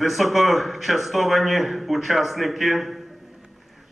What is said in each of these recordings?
високочастовані учасники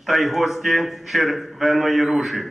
та й гості Червеної ружі.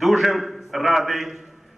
Дуже радий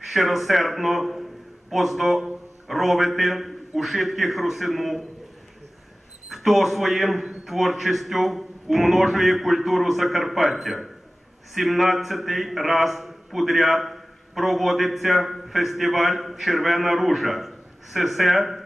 щиросердно поздоровити ушитких русину, хто своїм творчістю умножує культуру Закарпаття. 17-й раз подряд проводиться фестиваль Червена ружа. Сесе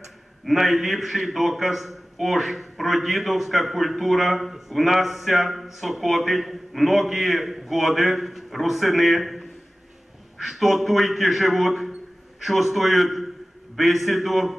найліпший доказ, ож прадідовська культура в нас ся сокотить многие годы русини, что туйки живуть, чувствують бесіду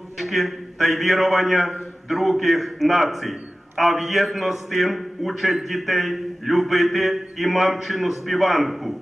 та й вірування других націй, а в'єдно з тим учать дітей любити і мамчину співанку.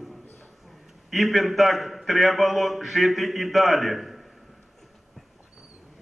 Іпін так требало жити і далі.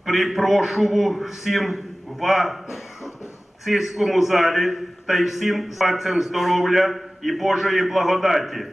Припрошуву всім в сільському залі та й всім пацям здоров'я і Божої благодаті.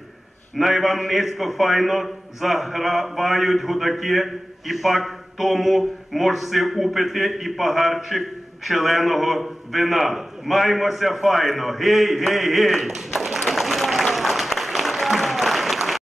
Най вам низько файно загравають гудаки, і пак тому можси упити і пагарчик пчеленого вина. Маймося файно. Гей, гей, гей!